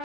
Oh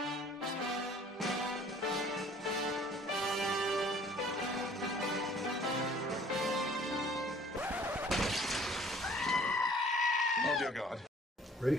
dear God. Ready?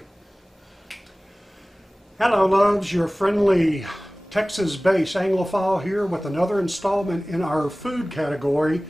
Hello, loves. Your friendly Texas-based Anglophile here with another installment in our food category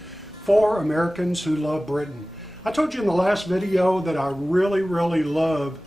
for Americans who love Britain. I told you in the last video that I really, really love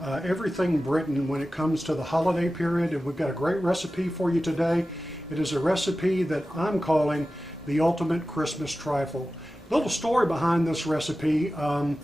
uh, everything Britain when it comes to the holiday period, and we've got a great recipe for you today. It is a recipe that I'm calling the ultimate Christmas trifle. Little story behind this recipe. Um,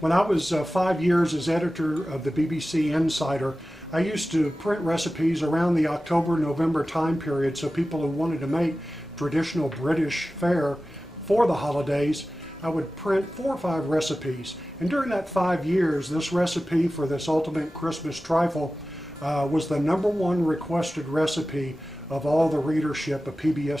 when I was uh, five years as editor of the BBC Insider, I used to print recipes around the October November time period so people who wanted to make traditional British fare for the holidays, I would print four or five recipes. And during that five years, this recipe for this ultimate Christmas trifle uh, was the number one requested recipe of all the readership of PBS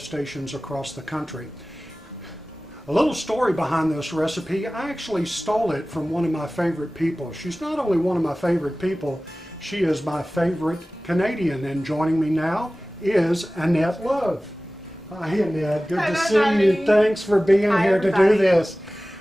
stations across the country. A little story behind this recipe, I actually stole it from one of my favorite people. She's not only one of my favorite people, she is my favorite Canadian. And joining me now is Annette Love. Hi Annette, good to see you. Thanks for being Hi, here to do this.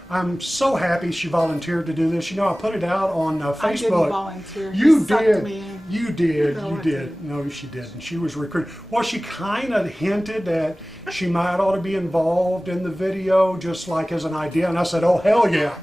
I'm so happy she volunteered to do this. You know, I put it out on uh, Facebook. I didn't volunteer. You did. me in. You did. You did. No, she didn't. She was recruited. Well, she kind of hinted that she might ought to be involved in the video, just like as an idea. And I said, oh, hell yeah.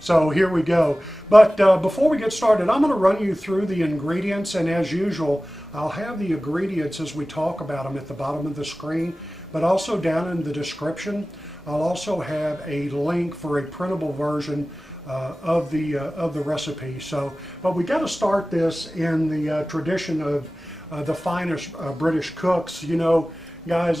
So here we go. But uh, before we get started, I'm going to run you through the ingredients. And as usual, I'll have the ingredients as we talk about them at the bottom of the screen, but also down in the description. I'll also have a link for a printable version uh, of the uh, of the recipe. So, but we got to start this in the uh, tradition of uh, the finest uh, British cooks. You know, guys,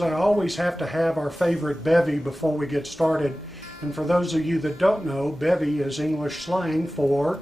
I always have to have our favorite bevy before we get started. And for those of you that don't know, bevy is English slang for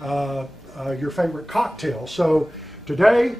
uh, your favorite cocktail. So today,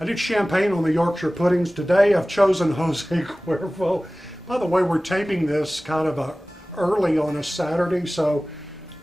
I did champagne on the Yorkshire puddings. Today, I've chosen Jose Cuervo. By the way, we're taping this kind of a early on a Saturday, so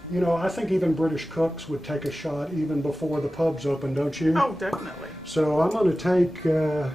you know I think even British cooks would take a shot even before the pubs open, don't you? Oh, definitely. So I'm going to take uh,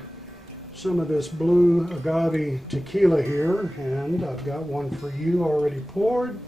some of this blue agave tequila here, and I've got one for you already poured.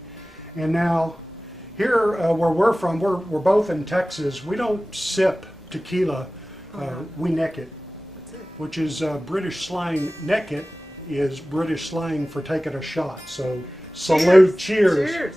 And now, here uh, where we're from, we're, we're both in Texas. We don't sip tequila, uh, we neck it, which is uh, British slang. Neck it is British slang for taking a shot. So salute, cheers. Cheers.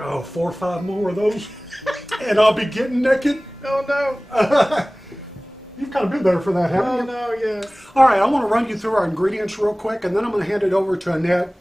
Oh, four or five more of those, and I'll be getting naked. Oh no. You've kind of been there for that, haven't Oh you? no. Yes. All right, I want to run you through our ingredients real quick, and then I'm going to hand it over to Annette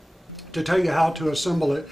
to tell you how to assemble it.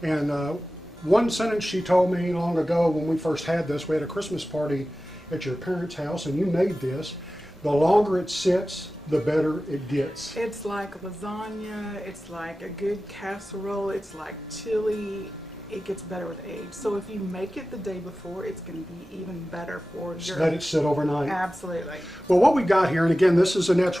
And uh, one sentence she told me long ago when we first had this, we had a Christmas party at your parents' house, and you made this. The longer it sits, the better it gets. It's like lasagna. It's like a good casserole. It's like chili. It gets better with age. So if you make it the day before, it's going to be even better for Just your. let it sit overnight. Absolutely. Well, what we got here, and again, this is Annette's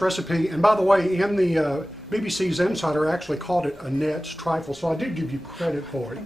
recipe. And by the way, in the uh, BBC's Insider actually called it Annette's trifle, so I did give you credit for it.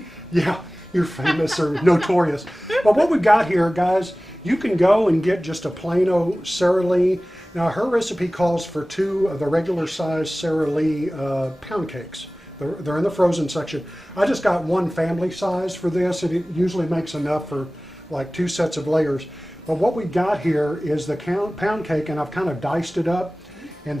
Yeah, you're famous or notorious. But what we've got here, guys, you can go and get just a plain old Sara Lee. Now, her recipe calls for two of the regular size Sara Lee uh, pound cakes. They're, they're in the frozen section. I just got one family size for this, and it usually makes enough for like two sets of layers. But what we got here is the count, pound cake, and I've kind of diced it up. And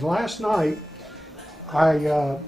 last night, I uh,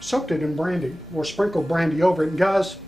soaked it in brandy or sprinkled brandy over it. And guys,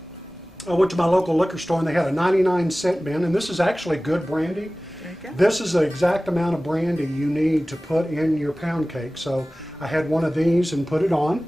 I went to my local liquor store and they had a 99 cent bin, and this is actually good brandy. There you go. This is the exact amount of brandy you need to put in your pound cake. So I had one of these and put it on.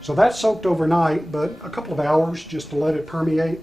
So that's soaked overnight, but a couple of hours just to let it permeate.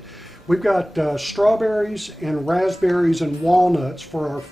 We've got uh, strawberries and raspberries and walnuts for our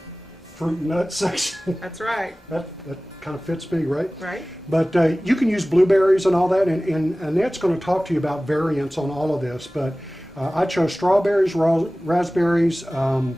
fruit and nut section. That's right. that, that kind of fits me, right? Right. But uh, you can use blueberries and all that, and, and Annette's going to talk to you about variants on all of this. But uh, I chose strawberries, ra- raspberries, um,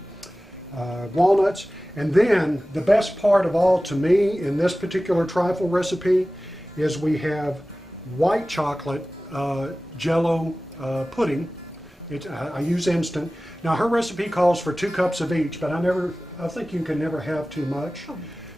uh, walnuts, and then the best part of all to me in this particular trifle recipe is we have white chocolate uh, jello uh, pudding It, I, I use instant. Now her recipe calls for two cups of each, but I never, I think you can never have too much.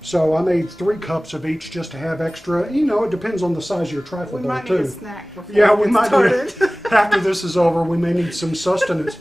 So I made three cups of each just to have extra. You know, it depends on the size of your trifle We bowl might too. need a snack before Yeah, we we might started. need, after this is over, we may need some sustenance.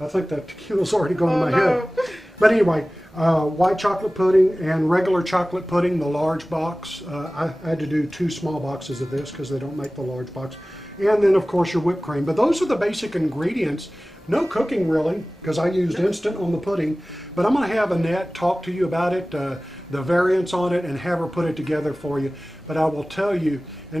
I think that tequila's already going Oh, in my head. But anyway, uh, white chocolate pudding and regular chocolate pudding, the large box. Uh, I, I had to do two small boxes of this because they don't make the large box. And then, of course, your whipped cream. But those are the basic ingredients. No cooking really, because I used instant on the pudding. But I'm going to have Annette talk to you about it, uh, the variants on it, and have her put it together for you. But I will tell you, it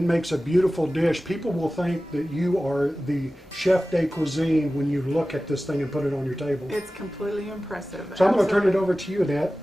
makes a beautiful dish. People will think that you are the chef de cuisine when you look at this thing and put it on your table. It's completely impressive. So I'm going to turn it over to you, Annette.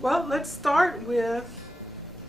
Well, let's start with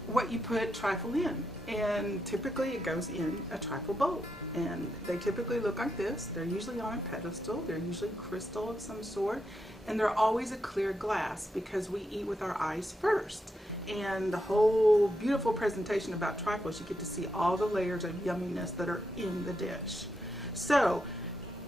what you put trifle in. And typically it goes in a trifle bowl. And they typically look like this. They're usually on a pedestal. They're usually crystal of some sort. And they're always a clear glass because we eat with our eyes first. And the whole beautiful presentation about trifles, you get to see all the layers of yumminess that are in the dish. So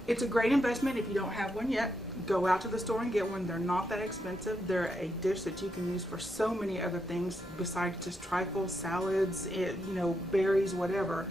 it's a great investment if you don't have one yet. Go out to the store and get one. They're not that expensive. They're a dish that you can use for so many other things besides just trifles, salads, it, you know, berries, whatever.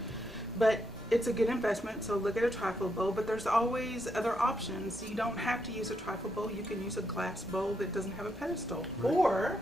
But it's a good investment, so look at a trifle bowl. But there's always other options. You don't have to use a trifle bowl. You can use a glass bowl that doesn't have a pedestal. Or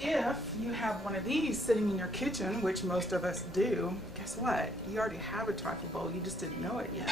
if you have one of these sitting in your kitchen, which most of us do, guess what? You already have a trifle bowl, you just didn't know it yet.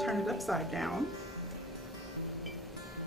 Turn it upside down.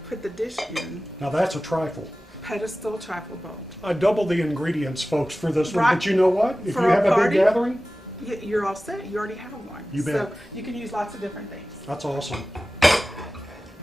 Put the dish in. Now that's a trifle. Pedestal trifle bowl. I double the ingredients, folks, for this one. But you know what? If For you have a party? big gathering, You're all set. You already have one. You bet. So you can use lots of different things. that's awesome.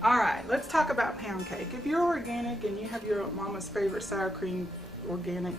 All right, let's talk about pound cake. If you're organic and you have your mama's favorite sour cream organic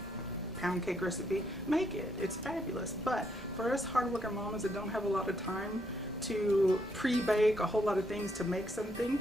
pound cake recipe, make it. It's fabulous. But for us hardworking mamas that don't have a lot of time to pre-bake a whole lot of things to make something,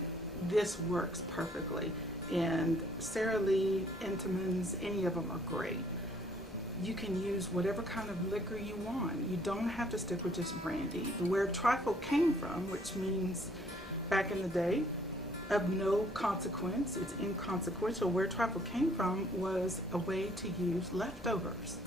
this works perfectly. And Sara Lee, Entenmann's, any of them are great. You can use whatever kind of liquor you want. You don't have to stick with just brandy. Where trifle came from, which means back in the day, of no consequence, it's inconsequential. Where trifle came from was a way to use leftovers.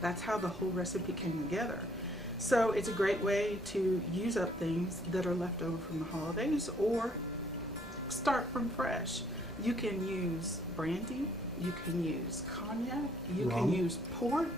That's how the whole recipe came together. So it's a great way to use up things that are left over from the holidays or start from fresh. You can use brandy, you can use cognac, you Rum. can use port,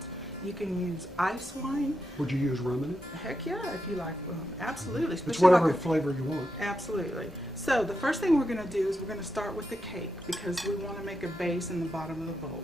you can use ice wine. Would you use rum in it? Heck yeah, if you like, um, absolutely. It's especially like whatever a- flavor you want. Absolutely. So the first thing we're going to do is we're going to start with the cake because we want to make a base in the bottom of the bowl.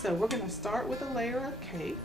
So we're going to start with a layer of cake.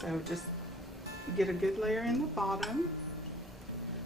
So just get a good layer in the bottom.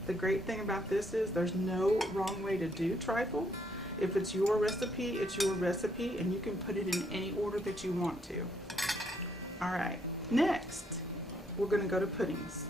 The great thing about this is there's no wrong way to do trifle. If it's your recipe, it's your recipe and you can put it in any order that you want to. All right, next we're going to go to puddings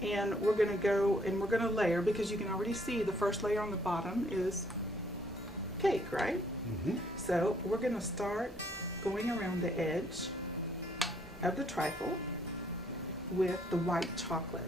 and we're going to go and we're going to layer because you can already see the first layer on the bottom is cake, right? hmm So we're going to start going around the edge of the trifle with the white chocolate.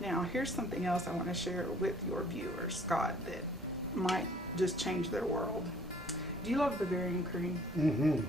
Now here's something else I want to share with your viewers, Scott, that might just change their world. Do you love Bavarian cream? hmm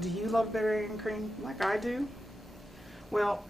Do you love Bavarian cream like I do? Well,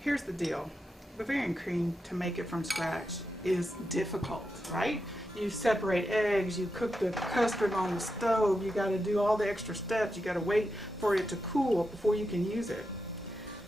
here's the deal. Bavarian cream, to make it from scratch, is difficult, right? You separate eggs, you cook the custard on the stove, you gotta do all the extra steps, you gotta wait for it to cool before you can use it.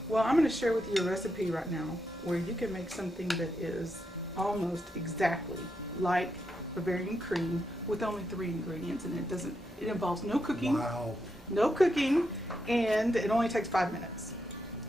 Well, I'm gonna share with you a recipe right now where you can make something that is almost exactly like Bavarian cream with only three ingredients and it doesn't, it involves no cooking Wow. no cooking, and it only takes five minutes.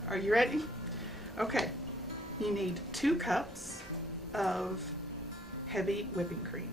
Are you ready? Okay. You need two cups of heavy whipping cream.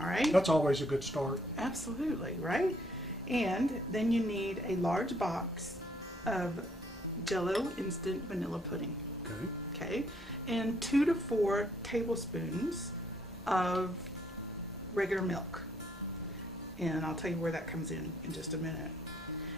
All right? That's always a good start. Absolutely, right? And then you need a large box of Jello instant vanilla pudding. Okay. Okay? And two to four tablespoons of regular milk. And I'll tell you where that comes in in just a minute.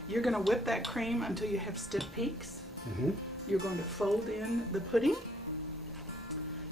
You're going to whip that cream until you have stiff peaks. hmm You're going to fold in the pudding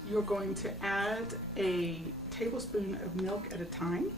you're going to add a tablespoon of milk at a time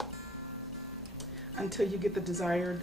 until you get the desired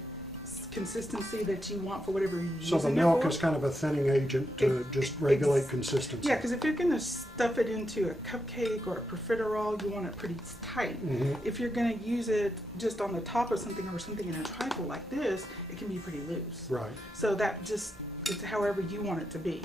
consistency that you want for whatever you're So the using it milk for. is kind of a thinning agent to just regulate consistency. Yeah, because if you're gonna stuff it into a cupcake or a profiterole, you want it pretty tight. Mhm. If you're gonna use it just on the top of something or something in a trifle like this, it can be pretty loose. Right. So that just, it's however you want it to be.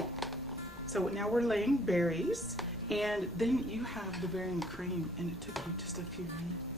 So now we're laying berries, and then you have the berry and cream, and it took you just a few minutes.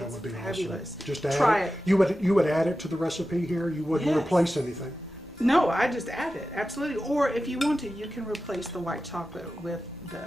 That It's would be fabulous. awesome. Just add Try it. it. You would you would add it to the recipe here. You wouldn't Yes. replace anything. No, I just add it, absolutely. Or if you want to, you can replace the white chocolate with the,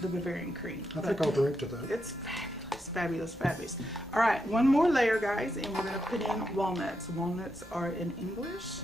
the Bavarian cream. I think But- I'll drink to that. It's fabulous, fabulous, fabulous. All right, one more layer, guys, and we're gonna put in walnuts. Walnuts are in English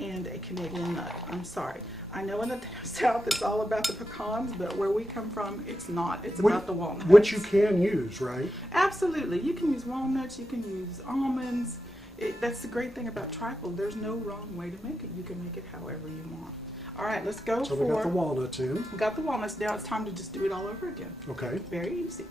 and a Canadian nut. I'm sorry. I know in the South it's all about the pecans, but where we come from, it's not. It's Which- about the walnuts. Which you can use, right? Absolutely. You can use walnuts, you can use almonds. It, that's the great thing about trifle. There's no wrong way to make it. You can make it however you want. All right, let's go So for. we got the walnuts in. we got the walnuts. Now it's time to just do it all over again. Okay. Very easy.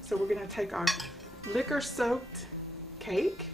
So we're gonna take our liquor soaked cake.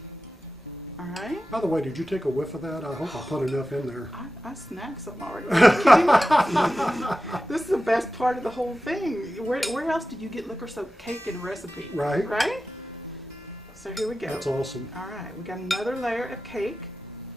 All right. By the way, did you take a whiff of that? I hope I put enough in there. I, I snacked some already. Are you kidding me? this is the best part of the whole thing. Where, where else do you get liquor soaked cake and recipe? Right. Right? So here we go. That's awesome. All right, we got another layer of cake,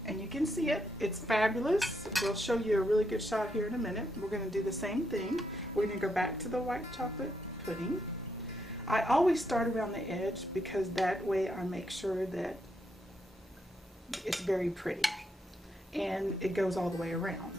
and you can see it. It's fabulous. We'll show you a really good shot here in a minute. We're going to do the same thing. We're going to go back to the white chocolate pudding. I always start around the edge because that way I make sure that it's very pretty and it goes all the way around.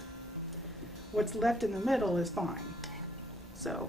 What's left in the middle is fine. So,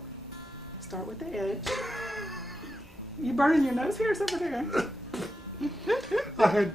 start with the edge. You burning your nose here? Is over there? I had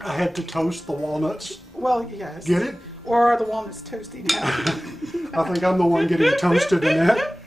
I had to toast the walnuts. Well, yes. Get it? Or are the walnuts toasty now? I think I'm the one getting toasted in that.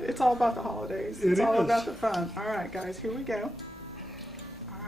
it's all about the holidays. It It's all about the fun. All right, guys, here we go.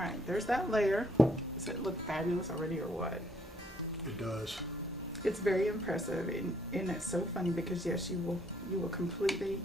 All right, there's that layer. Does it look fabulous already or what? It does. It's very impressive and, and it's so funny because yes, you will you will completely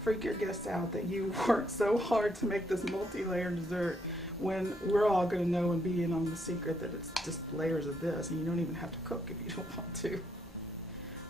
freak your guests out that you worked so hard to make this multi-layer dessert when we're all going to know and be in on the secret that it's just layers of this and you don't even have to cook if you don't want to.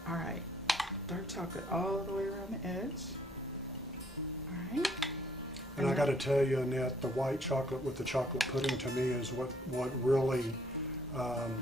All right, dark chocolate all the way around the edge. All right. And I got to tell you, Annette, the white chocolate with the chocolate pudding to me is what what really um,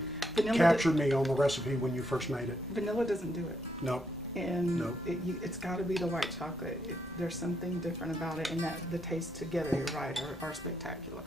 captured me on the recipe when you first made it. vanilla doesn't do it. No, and No. it, you, it's got to be the white chocolate. It, there's something different about it, and that the tastes together, you're right, are, are spectacular.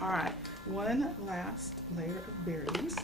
All right, one last layer of berries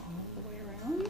all the way around.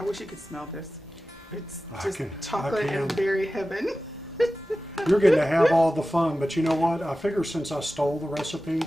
I wish you could smell this. It's I just can- I chocolate and can. berry heaven. you're getting to have all the fun, but you know what? I figure since I stole the recipe,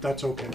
that's okay.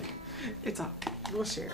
It's all. We'll share.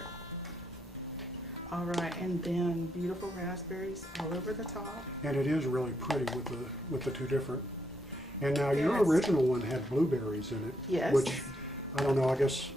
All right, and then beautiful raspberries all over the top. And it is really pretty with the with the two different. And now your Yes. original one had blueberries in it. Yes. Which I don't know. I guess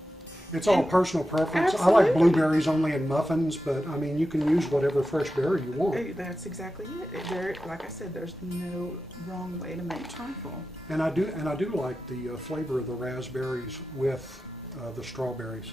it's all personal preference. I like Absolutely. blueberries only in muffins, but I mean you can use whatever fresh berry you want. That's exactly it. It- There, like I said, there's no wrong way to make trifle. And I do and I do like the uh, flavor of the raspberries with uh, the strawberries.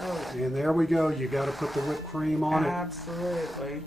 Oh, And there we go. You got to put the whipped cream on it. absolutely.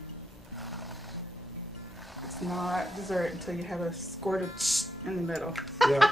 It's not dessert until you have a squirt of in the middle. Yeah.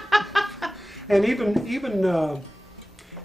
and even even uh,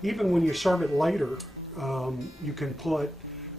even when you serve it later, um, you can put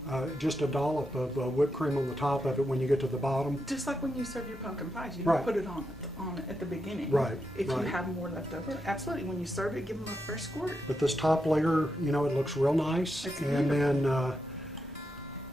uh, just a dollop of uh, whipped cream on the top of it when you get to the bottom. Just like when you serve your pumpkin pies, you Right. don't put it on on at the beginning. Right, If you have more left over, absolutely. When you serve it, give them a fresh squirt. But this top layer, you know, it looks real nice. It's and then uh,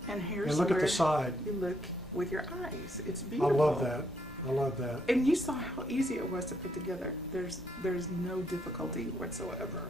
And here's and look at the side. you look with your eyes. It's beautiful. I love that. I love that. And you saw how easy it was to put together. There's there's no difficulty whatsoever.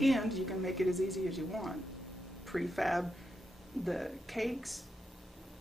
And you can make it as easy as you want. Prefab the cakes,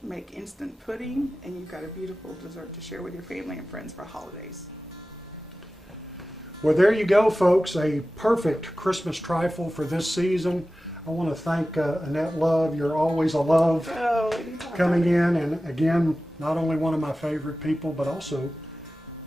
make instant pudding, and you've got a beautiful dessert to share with your family and friends for holidays. Well, there you go, folks. A perfect Christmas trifle for this season. I want to thank uh, Annette Love. You're always a love Oh, coming in, and again, not only one of my favorite people, but also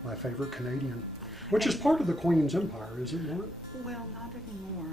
my favorite Canadian, which is part of the Queen's Empire, is it not? Well, not anymore.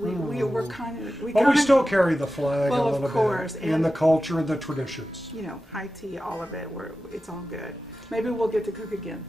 We, we were Oh. kind of, we But we of, still carry the flag Well, a of little course, bit, and, and- the culture and the traditions. you know, high tea, all of it. We're, it's all good. Maybe we'll get to cook again.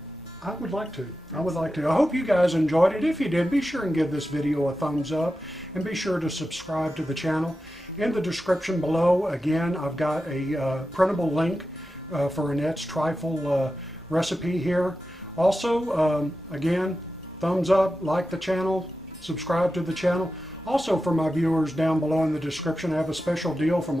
I would like to. I would like to. I hope you guys enjoyed it. If you did, be sure and give this video a thumbs up and be sure to subscribe to the channel. In the description below, again, I've got a uh, printable link uh, for Annette's trifle uh, recipe here. Also, um, again, thumbs up, like the channel, subscribe to the channel. Also, for my viewers down below in the description, I have a special deal from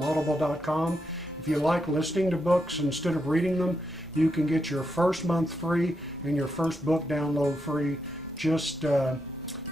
audible.com. If you like listening to books instead of reading them, you can get your first month free and your first book download free just uh,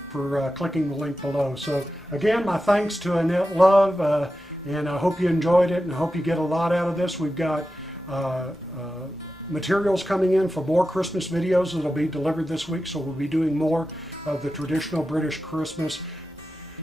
for uh, clicking the link below. So, again, my thanks to Annette Love, uh, and I hope you enjoyed it and I hope you get a lot out of this. We've got uh, uh, materials coming in for more Christmas videos that'll be delivered this week, so we'll be doing more of the traditional British Christmas.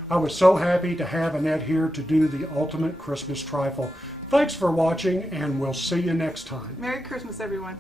I was so happy to have Annette here to do the ultimate Christmas trifle. Thanks for watching, and we'll see you next time. Merry Christmas, everyone.